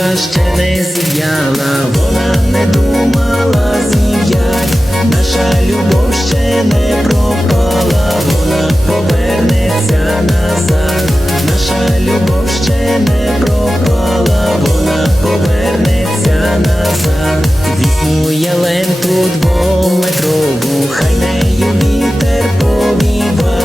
ще не зів'яла, вона не думала зів'ять, наша любов ще не пропала, вона повернеться назад, наша любов ще не пропала, вона повернеться назад. Візьму я ленту двометрову, хай нею вітер повіва,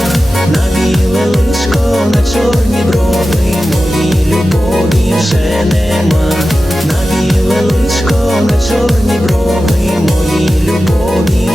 на біле личко, на чорні брови, мої любові вже нема,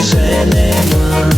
вже нема.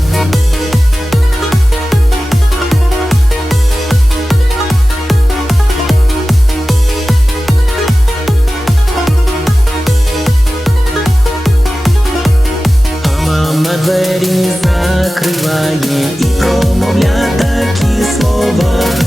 А мама двері закриває і промовля такі слова.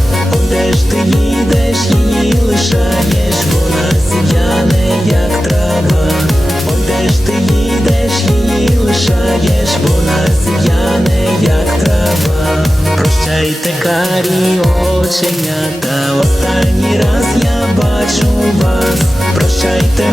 Як трава. Прощайте, карі оченята, останній раз я бачу вас. Прощайте,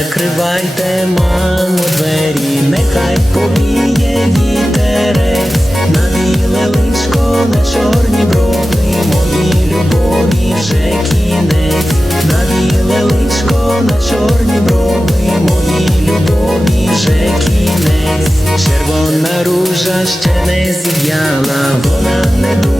Закривайте, мамо, двері, нехай повіє вітерець, на біле личко, на чорні брови, мої любові вже кінець, на біле личко, на чорні брови, мої любові вже кінець, червона ружа ще не зів'яла, вона не думає.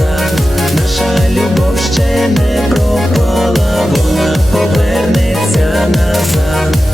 казав, наша любов ще не пропала, вона повернеться назад.